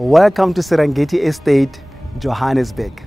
Welcome to Serengeti Estate, Johannesburg.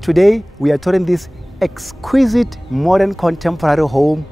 Today we are touring this exquisite modern contemporary home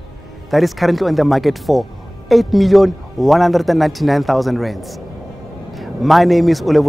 that is currently on the market for 8,199,000 rands. My name is Ole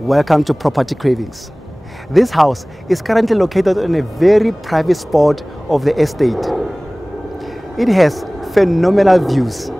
Welcome to Property Cravings. This house is currently located on a very private spot of the estate. It has phenomenal views,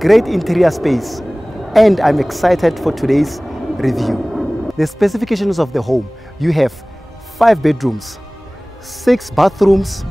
great interior space, and I'm excited for today's review. The specifications of the home, you have five bedrooms, six bathrooms,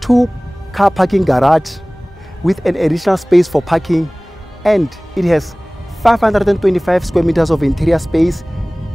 two car parking garage with an additional space for parking, and it has 525 square meters of interior space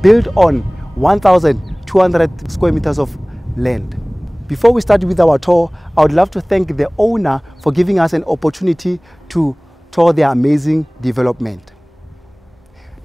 built on 1,200 square meters of land. Before we start with our tour, I would love to thank the owner for giving us an opportunity to tour their amazing development.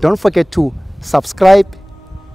Don't forget to subscribe,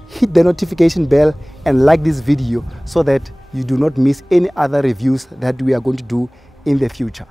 hit the notification bell and like this video so that you do not miss any other reviews that we are going to do in the future.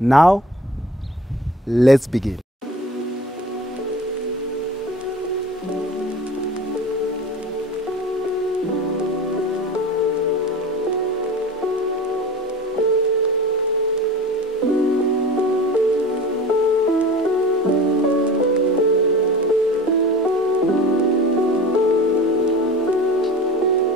Now, let's begin.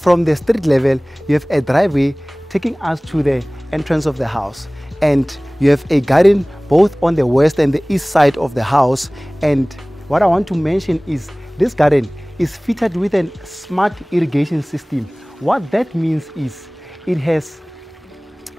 From the street level, you have a driveway taking us to the entrance of the house. And you have a garden both on the west and the east side of the house. And what I want to mention is this garden is fitted with a smart irrigation system. What that means is it has,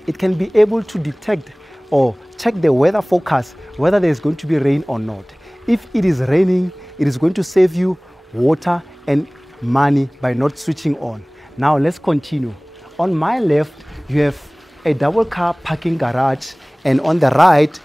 it can be able to detect or check the weather forecast whether there's going to be rain or not. If it is raining, it is going to save you water and money by not switching on. Now let's continue. On my left, you have a double car parking garage and on the right,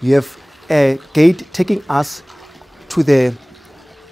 you have a gate taking us to the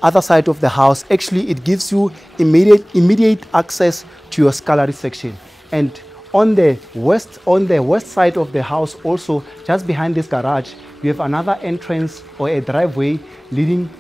other side of the house. Actually, it gives you immediate, immediate access to your scullery section. And on the west on the west side of the house also just behind this garage you have another entrance or a driveway leading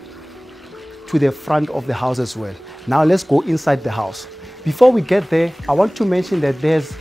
to the front of the house as well now let's go inside the house. Before we get there, I want to mention that there's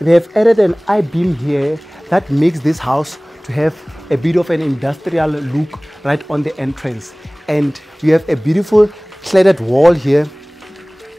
they have added an I-beam here that makes this house to have a bit of an industrial look right on the entrance. And we have a beautiful cladded wall here.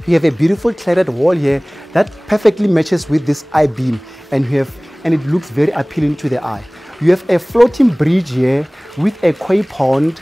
We have a beautiful cladded wall here that perfectly matches with this I-beam and we have and it looks very appealing to the eye. You have a floating bridge here with a koi pond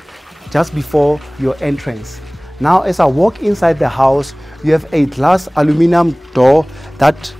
just before your entrance. Now as I walk inside the house, you have a glass aluminum door that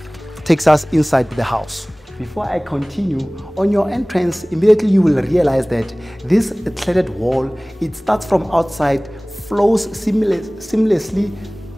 takes us inside the house. Before I continue, on your entrance, immediately you will realize that this cladded wall, it starts from outside, flows seamless, seamlessly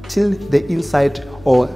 till the inside or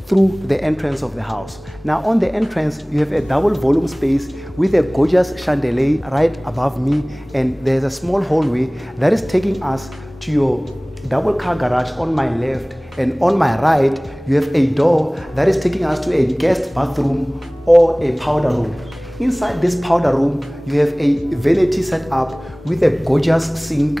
through the entrance of the house. Now on the entrance, you have a double volume space with a gorgeous chandelier right above me and there's a small hallway that is taking us to your double car garage on my left and on my right you have a door that is taking us to a guest bathroom or a powder room. Inside this powder room you have a vanity set up with a gorgeous sink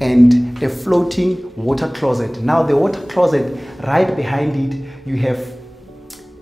and a floating water closet. Now the water closet right behind it you have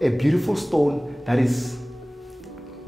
a beautiful stone that is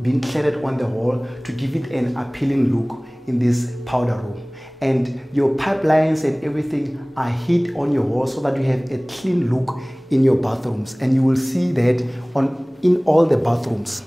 being cladded on the wall to give it an appealing look in this powder room and your pipelines and everything are hid on your wall so that you have a clean look in your bathrooms. And you will see that on in all the bathrooms.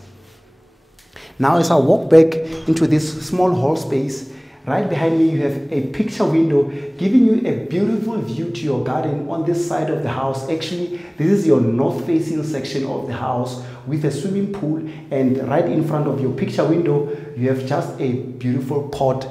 Now as i walk back into this small hall space right behind me you have a picture window giving you a beautiful view to your garden on this side of the house. Actually this is your north facing section of the house with a swimming pool. And right in front of your picture window you have just a beautiful pot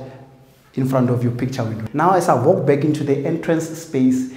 in front of your picture window. Now as I walk back into the entrance space,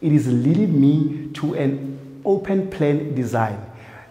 it is leading me to an open plan design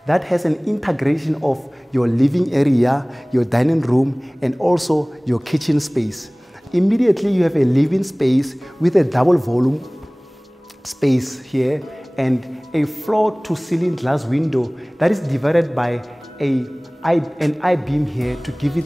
that has an integration of your living area, your dining room, and also your kitchen space. Immediately you have a living space with a double volume space here and a floor to ceiling glass window that is divided by a, an I-beam here to give it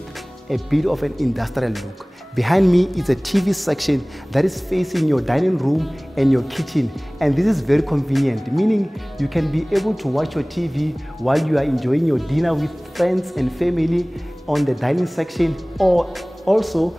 a bit of an industrial look. Behind me is a TV section that is facing your dining room and your kitchen. And this is very convenient, meaning you can be able to watch your TV while you are enjoying your dinner with friends and family on the dining section. Or also,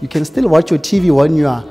you can still watch your TV when you are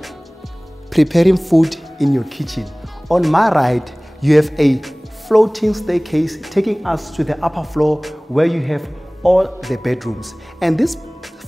preparing food in your kitchen. On my right, you have a floating staircase taking us to the upper floor where you have all the bedrooms. And this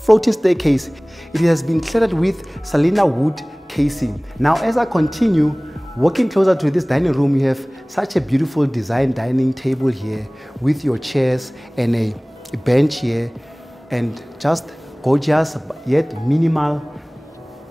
floating staircase, it has been cladded with Saligna wood casing. Now as I continue, walking closer to this dining room, you have such a beautiful design dining table here with your chairs and a bench here and just gorgeous yet minimal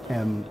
um,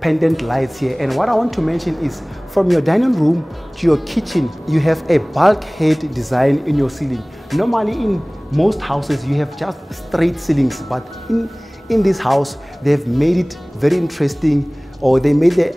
pendant lights here. And what I want to mention is from your dining room to your kitchen, you have a bulkhead design in your ceiling. Normally in most houses you have just straight ceilings, but in, in this house they've made it very interesting or they made the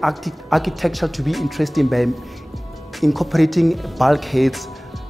architecture to be interesting by incorporating bulkheads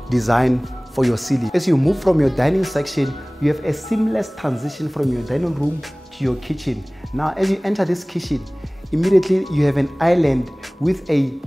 design for your ceiling. As you move from your dining section, you have a seamless transition from your dining room to your kitchen. Now, as you enter this kitchen, immediately you have an island with a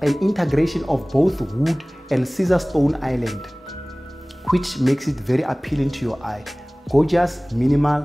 an integration of both wood and Caesarstone island which makes it very appealing to your eye. Gorgeous, minimal,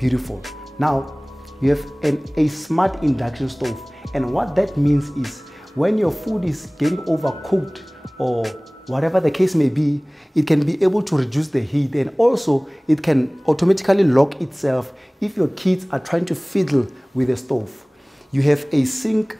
beautiful. Now, you have an, a smart induction stove. And what that means is when your food is getting overcooked or whatever the case may be, it can be able to reduce the heat and also it can automatically lock itself if your kids are trying to fiddle with the stove. You have a sink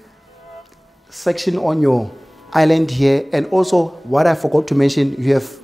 section on your island here and also what I forgot to mention, you have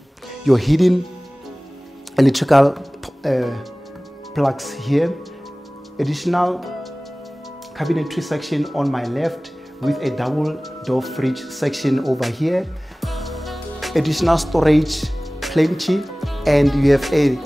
your hidden electrical uh, plugs here. Additional cabinetry section on my left with a double door fridge section over here. Additional storage plenty and you have a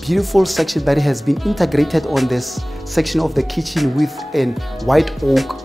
beautiful section that has been integrated on this section of the kitchen with a white oak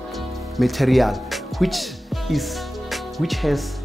material which is which has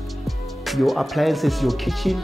your appliances your kitchen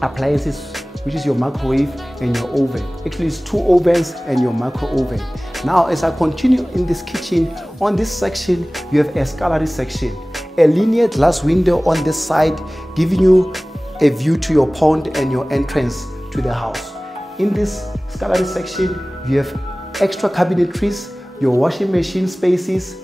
appliances which is your microwave and your oven. Actually, it's two ovens and your micro oven. Now, as I continue in this kitchen, on this section, you have a scullery section. A linear glass window on this side giving you a view to your pond and your entrance to the house. In this scullery section, you have extra cabinetries, your washing machine spaces,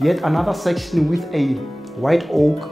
yet another section with a white oak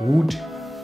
wood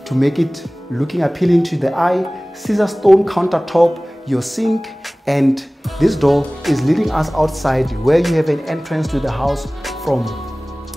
to make it looking appealing to the eye, Caesarstone countertop, your sink, and this door is leading us outside where you have an entrance to the house from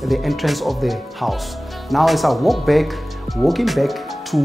the entrance of the house. Now as I walk back, walking back to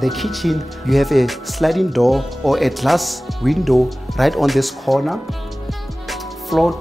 the kitchen, you have a sliding door or a glass window right on this corner, floor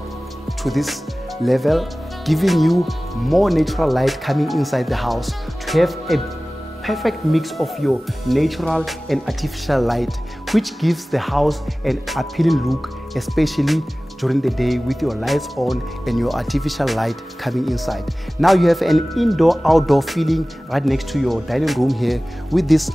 to this level, giving you more natural light coming inside the house to have a perfect mix of your natural and artificial light, which gives the house an appealing look, especially during the day with your lights on and your artificial light coming inside. Now you have an indoor-outdoor feeling right next to your dining room here with these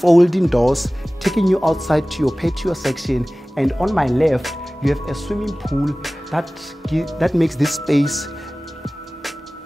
folding doors taking you outside to your patio section and on my left you have a swimming pool that, that makes this space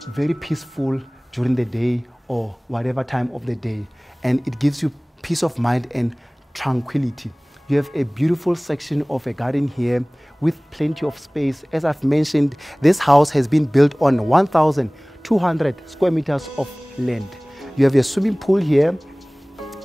very peaceful during the day or whatever time of the day. And it gives you peace of mind and tranquility. You have a beautiful section of a garden here with plenty of space. As I've mentioned, this house has been built on 1,200 square meters of land. You have a swimming pool here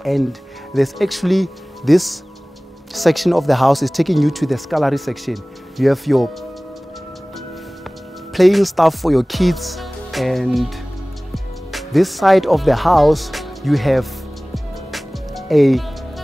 and there's actually this section of the house is taking you to the scullery section. You have your playing stuff for your kids and this side of the house you have a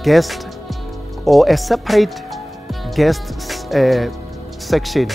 guest or a separate guest uh, section.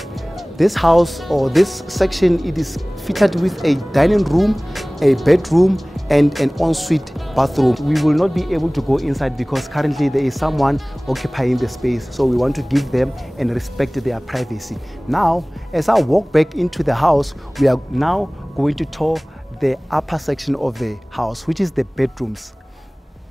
This house or this section, it is fitted with a dining room, a bedroom, and an ensuite bathroom. We will not be able to go inside because currently there is someone occupying the space. So we want to give them and respect their privacy. Now, as I walk back into the house, we are now going to tour the upper section of the house, which is the bedrooms.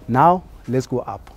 Now, let's go up.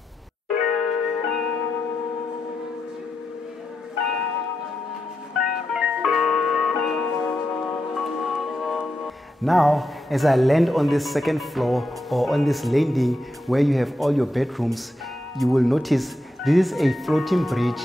Now, as I land on this second floor or on this landing where you have all your bedrooms, you will notice this is a floating bridge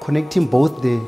connecting both the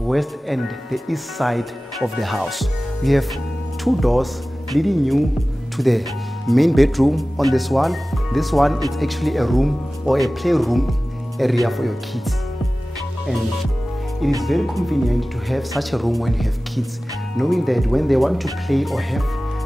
west and the east side of the house. We have two doors leading you to the main bedroom on this one. This one is actually a room or a playroom area for your kids. And it is very convenient to have such a room when you have kids, knowing that when they want to play or have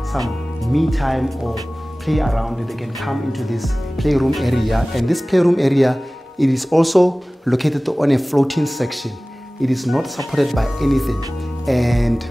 some me time or play around, they can come into this playroom area. And this playroom area, it is also located on a floating section. It is not supported by anything. And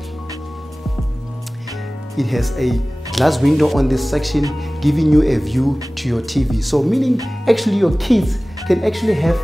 it has a glass window on this section giving you a view to your TV. So meaning actually your kids can actually have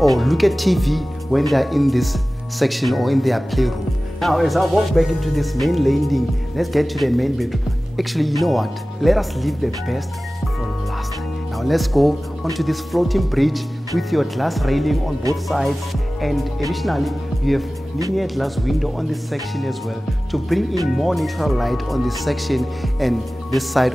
or look at TV when they're in this section or in their playroom. Now as I walk back into this main landing, let's get to the main bedroom. Actually, you know what? Let us leave the best for last. Now let's go onto this floating bridge with your glass railing on both sides and additionally you have linear glass window on this section as well to bring in more natural light on this section and this side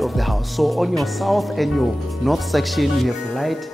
of the house. So on your south and your north section you have light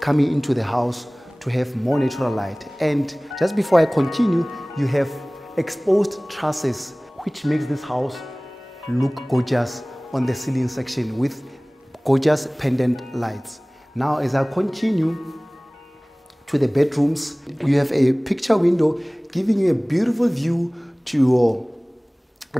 coming into the house to have more natural light. And just before I continue, you have exposed trusses which makes this house look gorgeous on the ceiling section with gorgeous pendant lights. Now as I continue to the bedrooms, you have a picture window giving you a beautiful view to your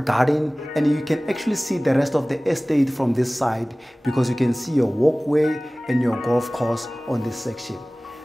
garden and you can actually see the rest of the estate from this side because you can see your walkway and your golf course on this section.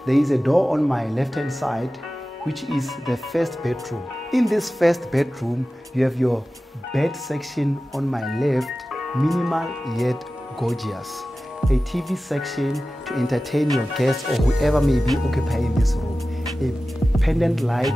There is a door on my left hand side which is the first bedroom. In this first bedroom, you have your bed section on my left, minimal yet gorgeous. A TV section to entertain your guests or whoever may be occupying this room. A pendant light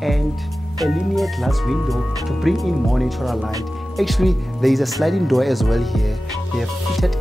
and a linear glass window to bring in more natural light. Actually, there is a sliding door as well here. They have fitted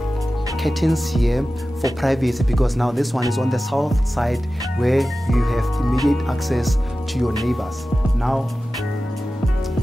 curtains here for privacy because now this one is on the south side where you have immediate access to your neighbors. Now,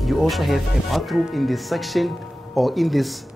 you also have a bathroom in this section or in this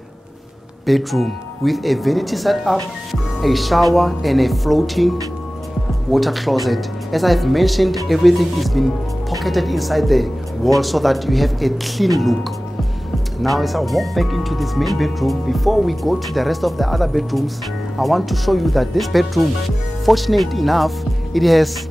bedroom with a vanity set up, a shower and a floating water closet. As I've mentioned, everything is been pocketed inside the wall so that you have a clean look. Now as I walk back into this main bedroom, before we go to the rest of the other bedrooms, I want to show you that this bedroom, fortunate enough, it has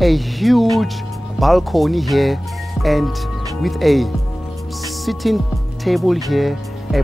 a huge balcony here and with a sitting table here, a,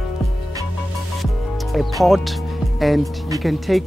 a pot, and you can take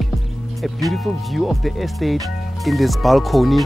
a beautiful view of the estate in this balcony.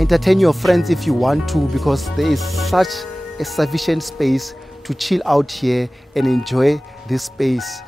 Entertain your friends if you want to because there is such a sufficient space to chill out here and enjoy this space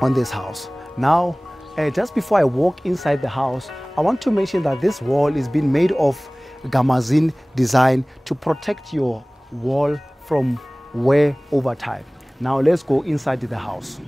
on this house. Now, uh, just before I walk inside the house, I want to mention that this wall is being made of Gamazine design to protect your wall from wear over time. Now let's go inside the house.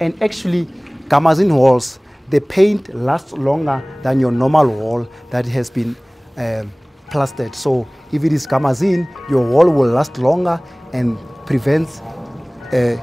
And actually, Gamazine walls, the paint lasts longer than your normal wall that has been um, plastered. So if it is Gamazine, your wall will last longer and prevents uh,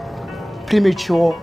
premature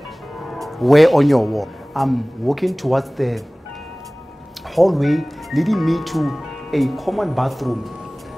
wear on your wall. I'm walking towards the hallway leading me to a common bathroom.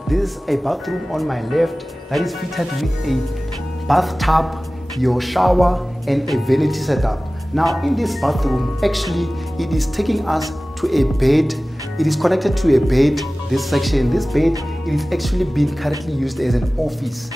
This is a bathroom on my left that is fitted with a bathtub, your shower, and a vanity setup. Now in this bathroom, actually it is taking us to a bed. It is connected to a bed, this section. This bed, it is actually being currently used as an office.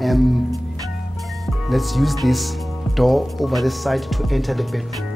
Um, let's use this door over this side to enter the bedroom.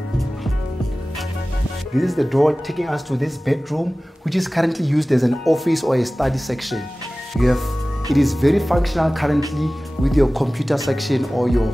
This is the door taking us to this bedroom, which is currently used as an office or a study section. You have, it is very functional currently with your computer section or your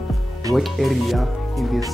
work area in this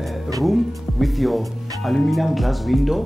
uh, room with your aluminum glass window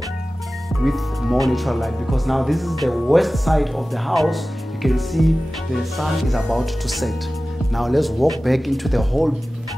with more natural light because now this is the west side of the house you can see the sun is about to set now let's walk back into the whole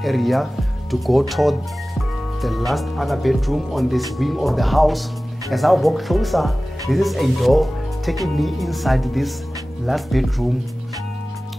area to go toward the last other bedroom on this wing of the house. As I walk closer, this is a door taking me inside this last bedroom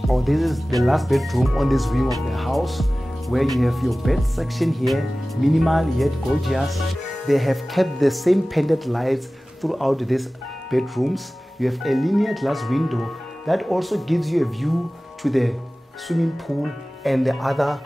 or this is the last bedroom on this wing of the house where you have your bed section here, minimal yet gorgeous. They have kept the same pendant lights throughout these bedrooms. You have a linear glass window that also gives you a view to the swimming pool and the other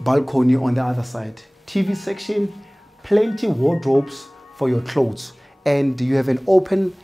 balcony on the other side. TV section, plenty wardrobes for your clothes. And you have an open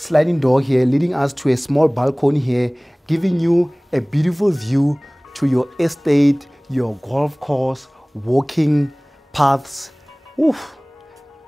sliding door here leading us to a small balcony here, giving you a beautiful view to your estate, your golf course, walking paths. Oof,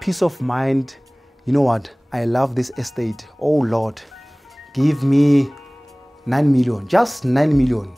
peace of mind. You know what? I love this estate. Oh Lord, give me 9 million, just 9 million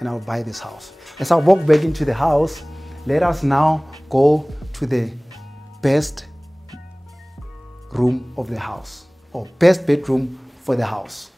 and I'll buy this house. As I walk back into the house, let us now go to the best room of the house or best bedroom for the house.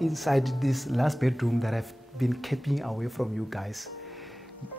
Inside this last bedroom that I've been keeping away from you guys,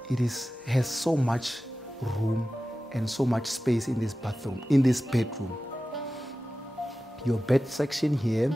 it is has so much room and so much space in this bathroom, in this bedroom. Your bed section here,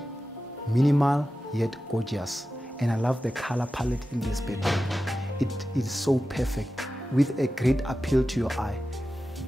minimal yet gorgeous. And I love the color palette in this bedroom. It is so perfect with a great appeal to your eye.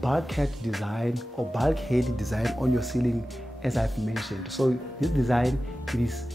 Bulkhead design or bulkhead design on your ceiling as I've mentioned. So this design, it is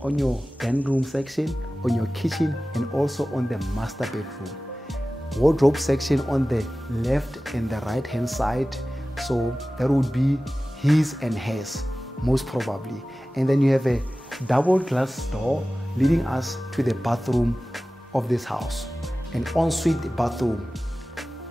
on your den room section, on your kitchen, and also on the master bedroom wardrobe section on the left and the right hand side so that would be his and hers most probably and then you have a double glass door leading us to the bathroom of this house. An ensuite bathroom.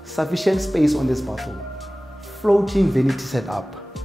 Sufficient space on this bathroom. Floating vanity setup.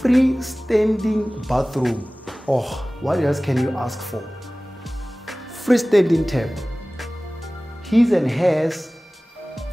Freestanding bathroom. Oh what else can you ask for? Freestanding tap his and hers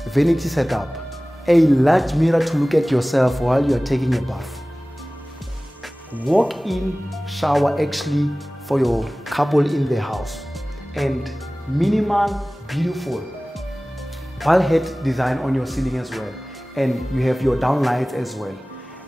vanity setup, a large mirror to look at yourself while you're taking a bath. Walk-in shower actually for your couple in the house and minimal, beautiful head design on your ceiling as well. And you have your downlights as well.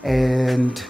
And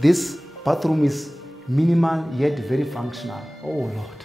this bathroom is minimal yet very functional. Oh Lord,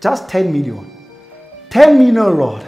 just 10 million. 10 million, Lord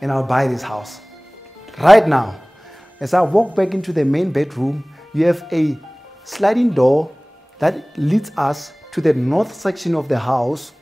and I'll buy this house. Right now, as I walk back into the main bedroom, you have a sliding door that leads us to the north section of the house,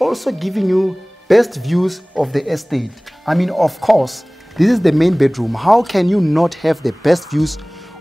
also giving you best views of the estate. I mean, of course, this is the main bedroom. How can you not have the best views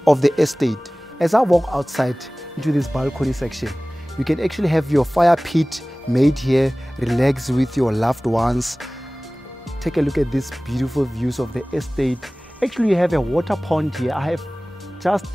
of the estate? As I walk outside into this balcony section, you can actually have your fire pit made here, relax with your loved ones, take a look at these beautiful views of the estate. Actually, you have a water pond here. I have just,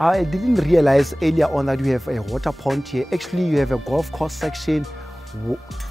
I didn't realize earlier on that you have a water pond here. Actually, you have a golf course section,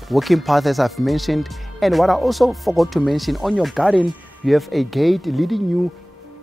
walking path as I've mentioned. And what I also forgot to mention, on your garden, you have a gate leading you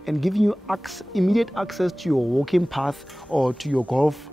and giving you immediate access to your walking path or to your golf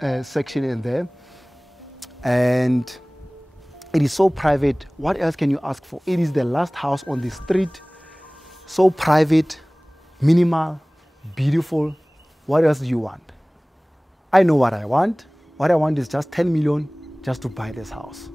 uh, section in there. And it is so private. What else can you ask for? It is the last house on the street. So private, minimal, beautiful. What else do you want? I know what I want. What I want is just 10 million just to buy this house.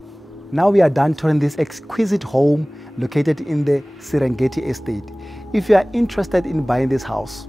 Now we are done touring this exquisite home located in the Serengeti estate. If you are interested in buying this house,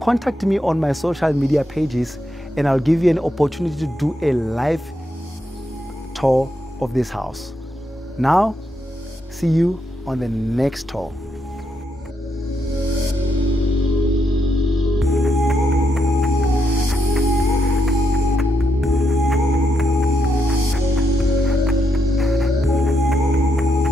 contact me on my social media pages and I'll give you an opportunity to do a live tour of this house. Now, see you on the next tour.